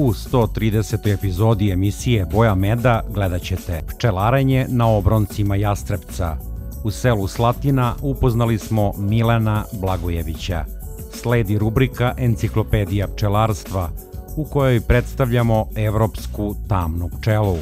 U 130. epizodi emisije Boja Meda gledat ćete pčelarenje na obroncima Jastrebca. U selu Slatina upoznali smo Milena Blagojevića. Sledi rubrika Enciklopedija pčelarstva, u kojoj predstavljamo evropsku tamnu pčelu.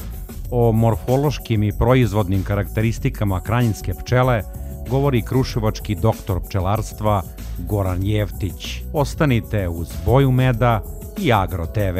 O morfološkim i proizvodnim karakteristikama kranjinske pčele govori kruševački doktor pčelarstva Goran Jevtić. Ostanite uz Boju Meda i Agro TV.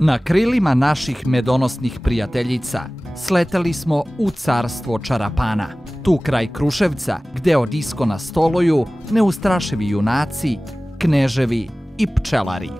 Na krilima naših medonosnih prijateljica sletali smo u carstvo Čarapana, tu kraj Kruševca, gde od iskona stoluju neustrašivi junaci, kneževi i pčelari.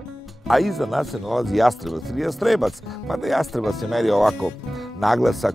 A iza nas se nalazi jastrebac ili jastrebac, mada jastrebac se meri ovako naglasak,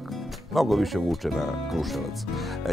mnogo više vuče na Kruševac.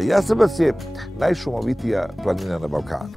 Jastrebac je najšumovitija planina na Balkanu.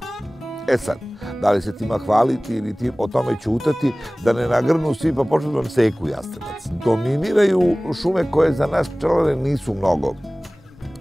E sad, da li se tima hvaliti ili tim o tome ćutati, da ne nagrnu svi pa počnu da vam seku jastrebac. Dominiraju šume koje za nas pčelare nisu mnogo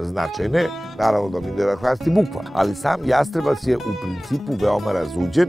značajne, naravno dominira hrast i bukva, ali sam jastrebac je u principu veoma razuđen,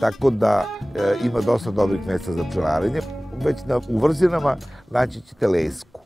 tako da e, ima dosta dobrih mesta za pčelarenje. Već na, u naći ćete lesku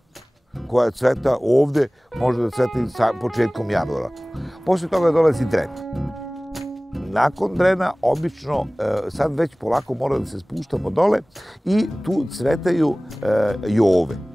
koja cveta ovde, može da cveta i sa početkom januara. Posle toga dolazi dren nakon drena obično e, sad već polako mora da se spuštamo dole i tu cvetaju e, jove.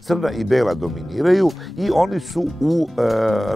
Crna i bela dominiraju i oni su u e,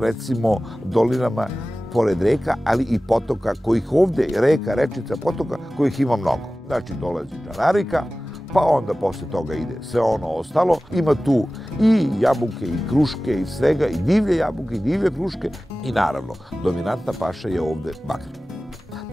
recimo dolinama pored reka, ali i potoka kojih ovde, reka, rečica, potoka, kojih ima mnogo. Znači dolazi Čanarika, pa onda posle toga ide sve ono ostalo. Ima tu i jabuke, i kruške, i svega, i divlje jabuke, i divlje kruške. I naravno, dominantna paša je ovde bakar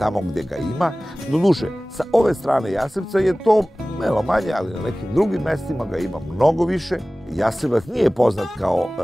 tamo gde ga ima. Do duše, sa ove strane Jasevca je to malo manje, ali na nekim drugim mestima ga ima mnogo više. Jasevac nije poznat kao e,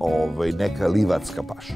ovaj, neka livatska paša,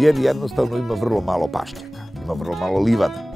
jer jednostavno ima vrlo malo pašnjaka, ima vrlo malo livada.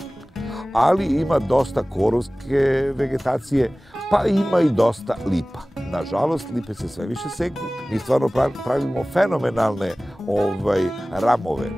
Ali ima dosta korovske vegetacije, pa ima i dosta lipa. Nažalost, lipe se sve više seku. Mi stvarno pravimo fenomenalne ovaj, ramove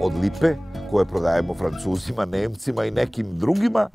od lipe, koje prodajemo Francuzima, Nemcima i nekim drugima,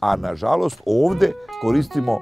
a nažalost ovde koristimo uh,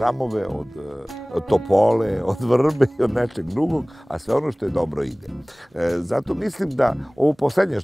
ramove od uh, topole, od vrbe i od nečeg drugog, a sve ono što je dobro ide. E, zato mislim da ovo poslednje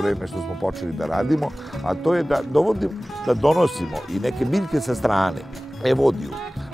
vreme što smo počeli da radimo, a to je da dovodim, da donosimo i neke biljke sa strane, evodiju,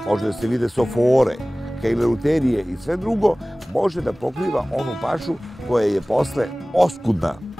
može da se vide sofore, kejleruterije i sve drugo, može da pokriva onu pašu koja je posle oskudna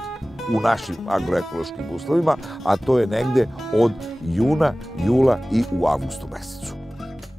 u našim agroekološkim uslovima, a to je negde od juna, jula i u avgustu mesecu.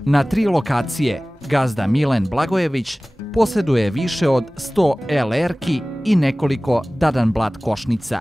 Na tri lokacije gazda Milen Blagojević posjeduje više od 100 LR-ki i nekoliko Dadanblat košnica.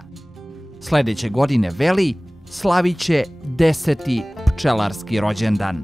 Sledeće godine Veli slavit će deseti pčelarski rođendan.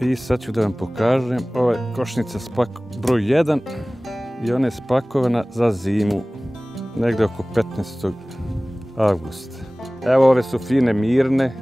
I sad ću da vam pokažem, ova je košnica spak broj 1 i ona je spakovana za zimu, negde oko 15 avgust. Evo ove su fine, mirne.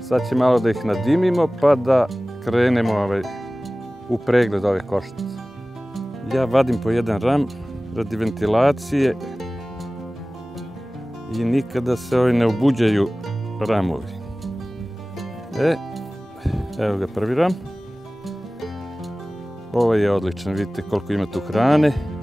Sad će malo da ih nadimimo pa da krenemo ovaj, u pregled ove košnice. Ja vadim po jedan ram radi ventilacije i nikada se ovaj ne obuđaju ramovi. E, evo ga prvi ram. Ovo je odličan, vidite koliko ima tu hrane.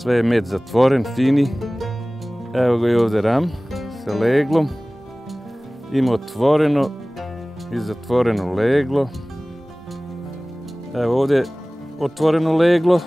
Sve je med zatvoren, fini. Evo ga i ovde ram sa leglom. Ima otvoreno i zatvoreno leglo. Evo ovde otvoreno leglo.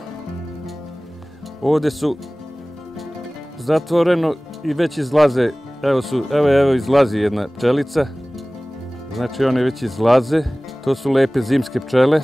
Ovde su zatvoreno i već izlaze. Evo, su, evo, evo izlazi jedna pčelica. Znači one već izlaze. To su lepe zimske pčele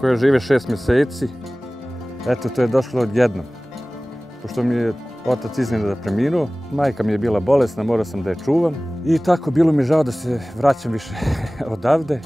koje žive šest meseci. Eto, to je došlo odjednom. Pošto mi je otac iznena da preminuo, majka mi je bila bolesna, morao sam da je čuvam. I tako, bilo mi žao da se vraćam više odavde.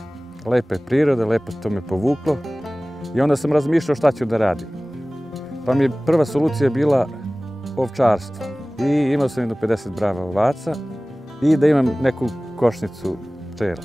Lepa je priroda, lepo to me povuklo. I onda sam razmišljao šta ću da radim. Pa mi je prva solucija bila ovčarstvo. I imao sam jedno 50 brava ovaca i da imam neku košnicu pčela.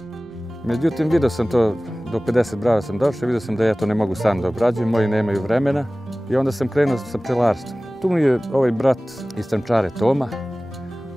Međutim, vidio sam to, do 50 brava sam došao, vidio sam da ja to ne mogu sam da obrađujem, moji nemaju vremena i onda sam krenuo sa pčelarstvom. Tu mi je ovaj brat iz Trančare Toma,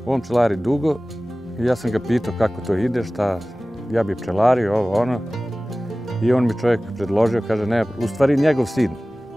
on pčelari dugo i ja sam ga pitao kako to ide, šta ja bi pčelario, ovo ono. I on mi čovjek predložio, kaže ne, u stvari njegov sin.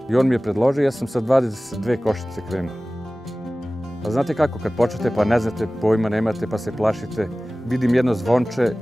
I on mi je predložio, ja sam sa 22 košice krenuo. Pa znate kako, kad počnete pa ne znate, pojma nemate, pa se plašite, vidim jedno zvonče,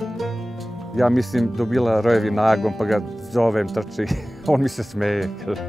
ja mislim dobila rojevi nagom, pa ga zovem, trči, on mi se smeje, kaže.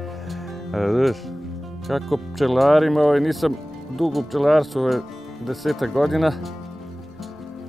Znaš, kako pčelarima, ovaj, nisam dugo u pčelarstvu, ovaj, deseta godina,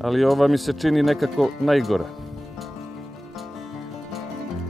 ali ova mi se čini nekako najgora.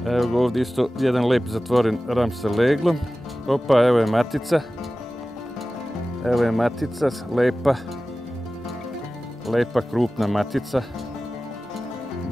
Evo ga ovdje isto jedan lep zatvoren ram sa leglom. Opa, evo je matica. Evo je matica, lepa. Lepa, krupna matica.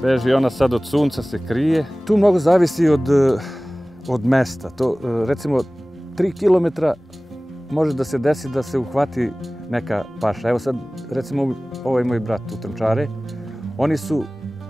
Beži ona sad od sunca, se krije. Tu mnogo zavisi od, od mesta. To, recimo, 3 km može da se desi da se uhvati neka paša. Evo sad, recimo, ovaj moj brat u Trnčare, oni su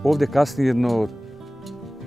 ovde kasnije jedno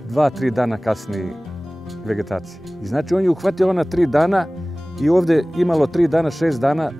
dva, tri dana kasnije vegetacije. I znači on je uhvatio ona tri dana i ovde imalo tri dana, šest dana,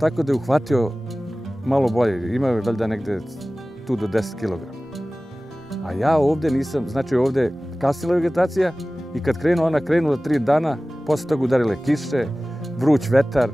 tako da je uhvatio malo bolje. Imao je valjda negde tu do 10 kg. A ja ovde nisam, znači ovde kasnila vegetacija i kad krenu, ona krenula tri dana, posle toga udarile kiše, vruć vetar,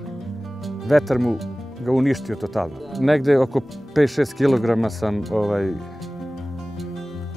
vetar mu ga uništio totalno. Negde oko 5-6 kg sam ovaj,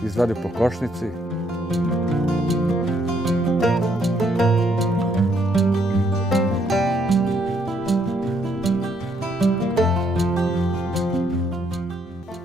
izvadio po košnici.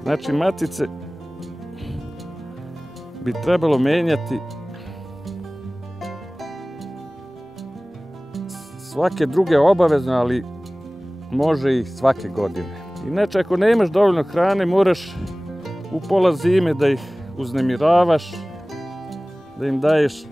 Znači, matice bi trebalo menjati svake druge obavezno, ali može i svake godine. Inače, ako ne imaš dovoljno hrane, moraš u pola zime da ih uznemiravaš, da im daješ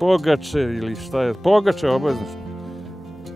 pogače ili šta je, pogače obavezno.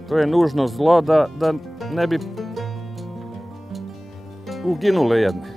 To je nužno zlo da, da ne bi uginule jedne.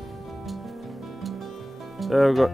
Evo ga,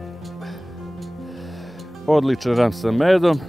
odličan ram sa medom.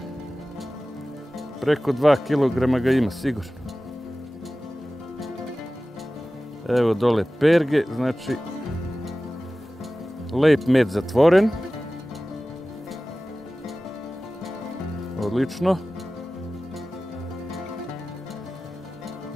Preko 2 kg ga ima sigurno. Evo dole perge, znači lep med zatvoren. Odlično.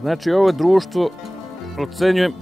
Znači ovo društvo ocenjujem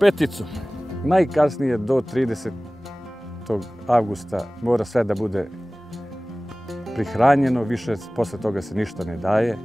peticom. Najkasnije do 30. avgusta mora sve da bude prihranjeno, više posle toga se ništa ne daje.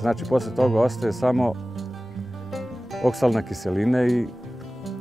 Znači, posle toga ostaje samo oksalna kiselina i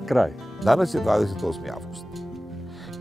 kraj. Danas je 28. avgust.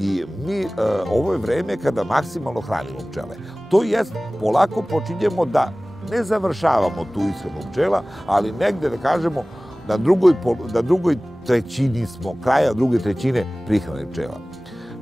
I mi, uh, ovo je vreme kada maksimalno hranimo pčele. To jest, polako počinjemo da ne završavamo tu ishranu pčela, ali negde da kažemo na drugoj, na drugoj trećini smo, kraja druge trećine prihrane pčela.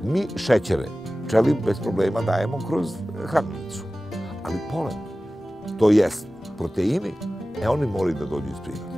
Mi šećere pčeli bez problema dajemo kroz hranilicu. Ali polen, to jest proteini, e oni moraju da dođu iz prirode.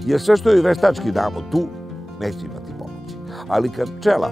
Jer sve što je veštački damo tu, neće imati pomoći. Ali kad pčela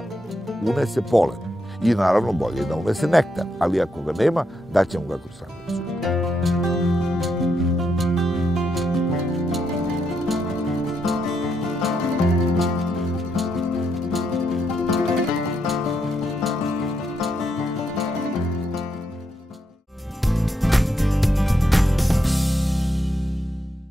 unese polen, i naravno bolje da unese nektar, ali ako ga nema, daćemo ga kroz hranilicu.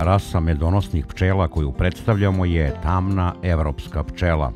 Rasa medonosnih pčela koju predstavljamo je tamna evropska pčela.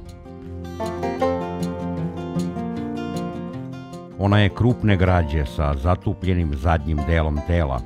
Ona je krupne građe sa zatupljenim zadnjim delom tela.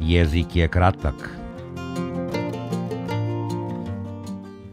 Jezik je kratak.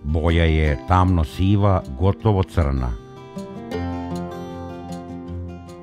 Boja je tamno siva, gotovo crna.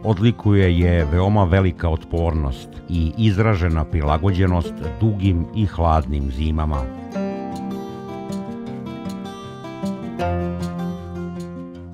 Odlikuje je veoma velika otpornost i izražena prilagođenost dugim i hladnim zimama.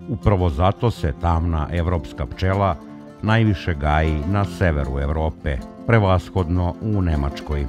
Upravo zato se tamna evropska pčela najviše gaji na severu Evrope, prevashodno u Nemačkoj.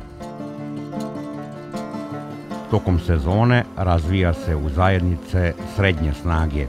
Tokom sezone razvija se u zajednice srednje snage.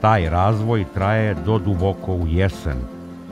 Taj razvoj traje do duboko u jesen,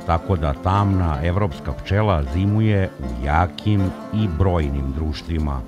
tako da tamna evropska pčela zimuje u jakim i brojnim društvima.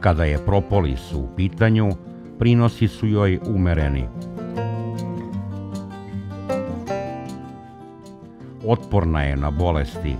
Kada je propolis u pitanju, prinosi su joj umereni. Otporna je na bolesti,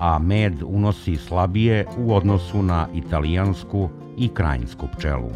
a med unosi slabije u odnosu na italijansku i krajinjsku pčelu.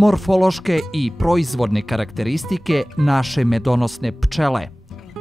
Morfološke i proizvodne karakteristike naše medonosne pčele.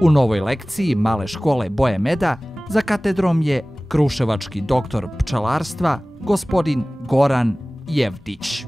U novoj lekciji Male škole boje meda za katedrom je kruševački doktor pčelarstva gospodin Goran Jevdić.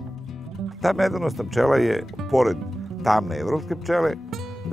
Ta medonosna pčela je, pored tamne evropske pčele,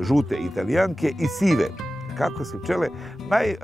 žute italijanke i sive kako se pčele, naj,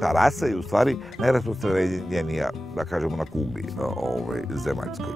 ta rasa je u stvari najrasprostranjenija, da kažemo, na kugli ovaj, zemaljskoj.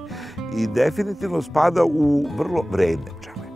I definitivno spada u vrlo vredne pčele.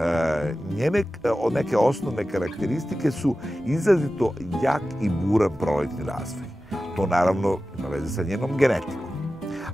E, njene neke osnovne karakteristike su izrazito jak i buran proletni razvoj. To naravno ima veze sa njenom genetikom.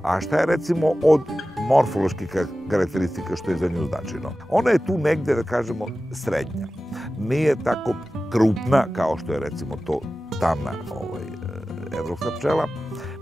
A šta je recimo od morfoloških karakteristika što je za nju značajno? Ona je tu negde, da kažemo, srednja. Nije tako krupna kao što je recimo to tamna ovaj, e, evropska pčela.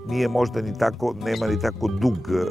Nije možda ni tako, nema ni tako dug, e,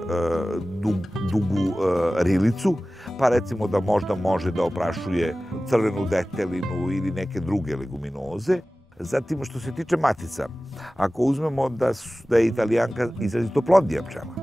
dug, dugu e, rilicu, pa recimo da možda može da oprašuje crvenu detelinu ili neke druge leguminoze. Zatim, što se tiče matica, ako uzmemo da, da je italijanka izrazito plodnija pčela,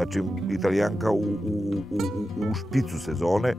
znači italijanka u, u, u, u špicu sezone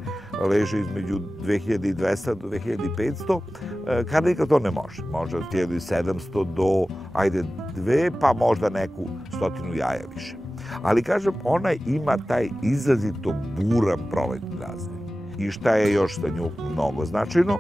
leže između 2200 do 2500, karnika to ne može. Može od 1700 do, ajde, dve, pa možda neku stotinu jaja više. Ali kažem, ona ima taj izrazito buran proletni razvoj. I šta je još za nju mnogo značajno,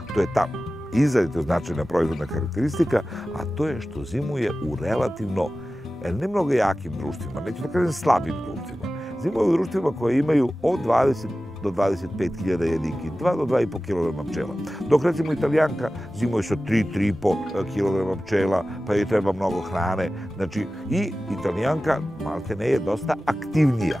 to je ta izrazito značajna proizvodna karakteristika, a to je što zimuje u relativno, e, ne mnogo jakim društvima, neću da kažem slabim društvima. Zimuje u društvima koje imaju od 20 do 25.000 jedinki, 2 do 2,5 kg pčela. Dok recimo italijanka zimuje sa 3-3,5 kg pčela, pa joj treba mnogo hrane. Znači, i italijanka malte ne je dosta aktivnija,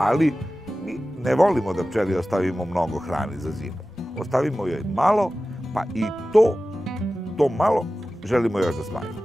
ali mi ne volimo da pčeli ostavimo mnogo hrane za zimu. Ostavimo joj malo, pa i to, to malo želimo još da smanjimo.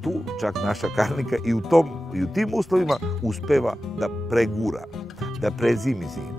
Tu čak naša karnika i u, tom, i u tim uslovima uspeva da pregura, da prezimi zimu.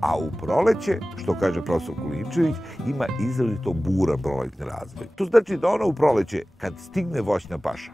A u proleće, što kaže profesor Kulinčević, ima izrazito buran proletni razvoj. To znači da ona u proleće, kad stigne voćna paša,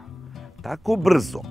tako brzo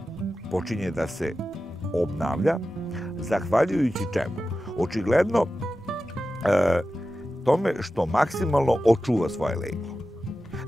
počinje da se obnavlja, zahvaljujući čemu? Očigledno, e, tome što maksimalno očuva svoje leglo.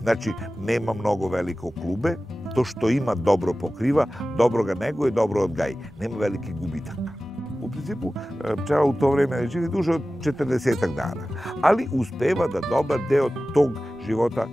Znači, nema mnogo veliko klube, to što ima dobro pokriva, dobro ga neguje, dobro odgaji. Nema velikih gubitaka. U principu, e, pčela u to vreme živi duže od 40 dana, ali uspeva da dobar deo tog života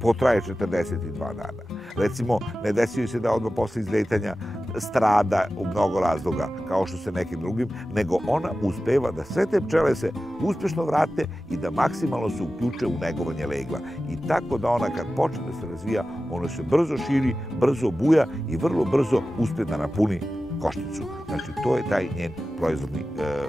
potraje 42 dana. Recimo, ne desio se da odmah posle izletanja strada u mnogo razloga, kao što se nekim drugim, nego ona uspeva da sve te pčele se uspešno vrate i da maksimalno se uključe u negovanje legla. I tako da ona kad počne da se razvija, ona se brzo širi, brzo buja i vrlo brzo uspe da napuni košnicu. Znači, to je taj njen proizvodni, e,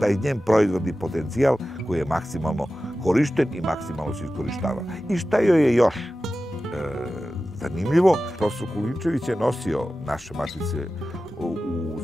taj njen proizvodni potencijal koji je maksimalno korišten i maksimalno se iskorištava. I šta joj je još e, zanimljivo? Profesor Kulinčević je nosio naše matice u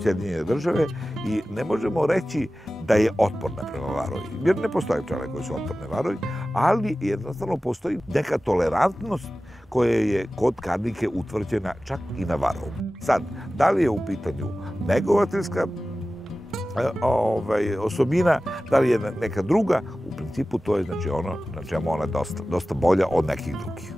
Sjedinjene države i ne možemo reći da je otporna prema varovi. Jer ne postoje pčele koje su otporne varovi, ali jednostavno postoji neka tolerantnost koja je kod karnike utvrđena čak i na varovu. Sad, da li je u pitanju negovateljska e, ovaj, osobina, da li je neka druga, u principu to je znači ono na čemu ona dosta, dosta bolja od nekih drugih.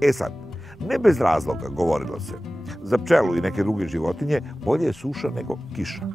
E sad, ne bez razloga govorilo se, za pčelu i neke druge životinje bolje je suša nego kiša.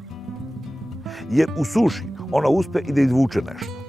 Jer u suši ona uspe i da izvuče nešto.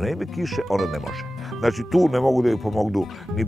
Vreme kiše ona ne može. Znači, tu ne mogu da joj pomognu ni e,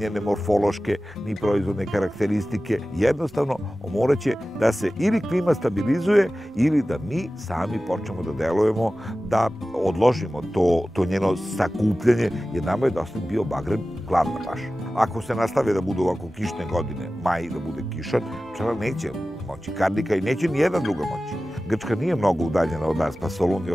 njene morfološke, ni proizvodne karakteristike. Jednostavno, morat će da se ili klima stabilizuje, ili da mi sami počnemo da delujemo, da odložimo to, to njeno sakupljanje, jer nama je dosta bio bagren glavna paša. Ako se nastave da budu ovako kišne godine, maj da bude kišan, pčela neće moći karnika i neće ni jedna druga moći. Grčka nije mnogo udaljena od nas, pa Solun je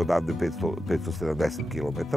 odavde 500, 570 km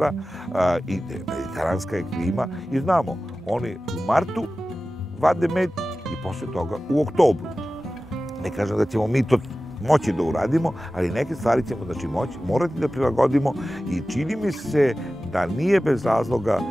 a, i mediteranska je klima i znamo, oni u martu vade med i posle toga u oktobru. Ne kažem da ćemo mi to moći da uradimo, ali neke stvari ćemo znači, moći, morati da prilagodimo i čini mi se da nije bez razloga e,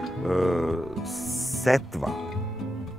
setva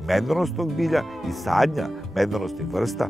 medonosnog bilja i sadnja medonosnih vrsta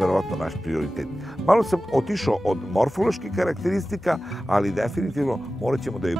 verovatno naš prioritet. Malo sam otišao od morfoloških karakteristika, ali definitivno morat ćemo da joj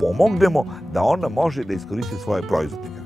pomognemo da ona može da iskoristi svoje proizvode.